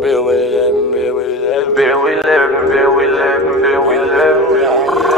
Been with them, been with them, been with them, been with them, been with them.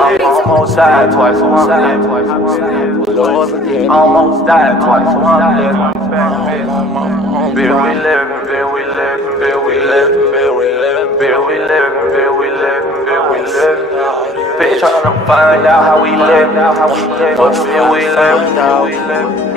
I'm almost died twice, so I'm dead twice, so I'm dead. Almost died twice, so I'm dead. Been with them, been with them, been with them, been with them, been with them, been with them, been with them. Bitch, tryna find out how we live, how we live, what's been we live.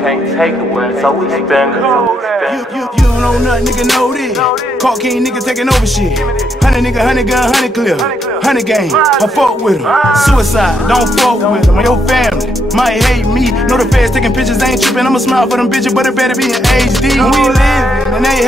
Can't take it with, so we spend it. You, you, you don't know nothing, nigga, know this. Cocaine nigga taking over shit. Honey nigga, honey gun, honey clip. Honey gang, I fuck with him. Suicide, don't fuck with him. Your family might hate me. Know the feds taking pictures, ain't tripping. I'ma smile for them bitches, but it better be in HD. We living, and they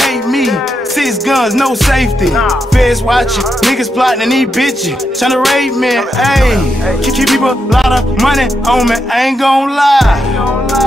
guns, no safety. Feds watching, niggas plotting and these bitches. Tryna rape me, ayy. Keep keep people a lot of money on me, I ain't gon' lie.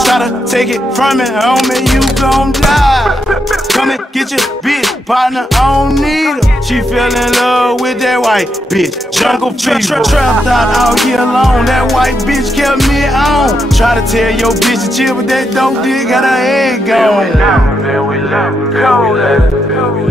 Try to take it from me, homie, you gon' die. Come and get your bitch, partner, I don't need her. She fell in love with that white bitch. Jungle fever. Tra- trapped out all year long, that white bitch kept me on. Try to tell your bitch to chill, but that dope dick got her head gone. Bill, we Bill, we Bill, we Bill,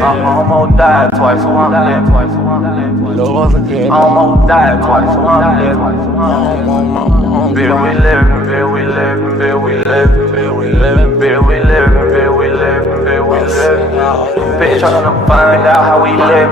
I almost died twice, so I'm living. Twice, I'm. Almost died twice, so I'm living. Bill, we live, Bill, we live, Bill, we live, Bill, we live, Bill, we live, Bill, we live, Bill, we live. Bitch tryna find out how we live,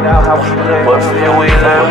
but still we live.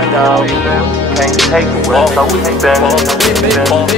Can't take it with, so we spend.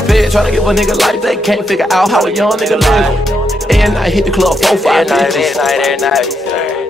Fed tryna give a nigga life, they can't figure out how a young nigga live. And I hit the club four, five Night, bitches. night,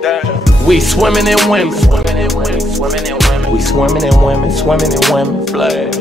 night. We swimming in women. Swimming in women we swimming in women, swimming in women. Blood.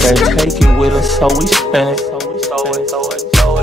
Can't take it with us, so we spin it.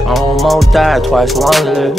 Almost died twice, one live.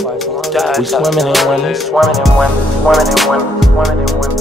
We swimming in women, Swimming in women, swimming in women, swimming in women.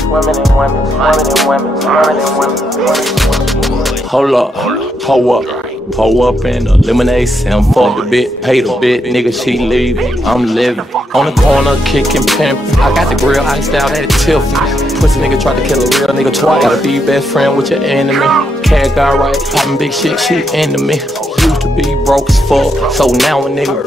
Swimming in women, swimming in women, swimming in women, swimming in women. Hold up, pull up, pull up in the lemonade stand. Fuck the bit, pay the bit, nigga. She leaving, I'm living on the corner, kicking, pimp. I got the grill iced out at Tiffany. Pussy nigga tried to kill a real nigga twice. Gotta be best friend with your enemy. Cat got right, popping big shit, she into me. Used to be broke as fuck, so now a nigga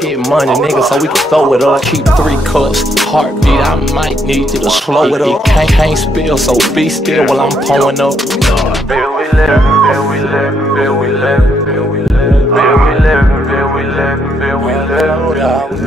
get money, nigga, so we can throw it up. Keep three cups, heartbeat. I might need you to slow it up. Can't, can't spill, so be still while I'm pulling up. Bill, we live, Bill, we live, Bill, we live,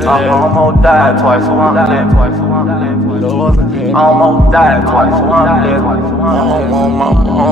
I almost died twice, so I'm living. Twice, so I'm. Almost died twice, so I'm living.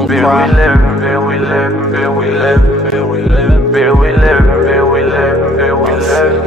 Bill, we live, Bill, we live, Bill, we live, Bill, we live, Bill, we live, Bill, we live, Bill, we live.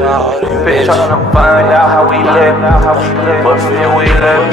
Bitch tryna find out how we live, but still we live.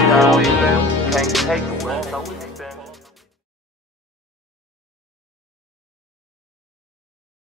Can't take it with, so we spend.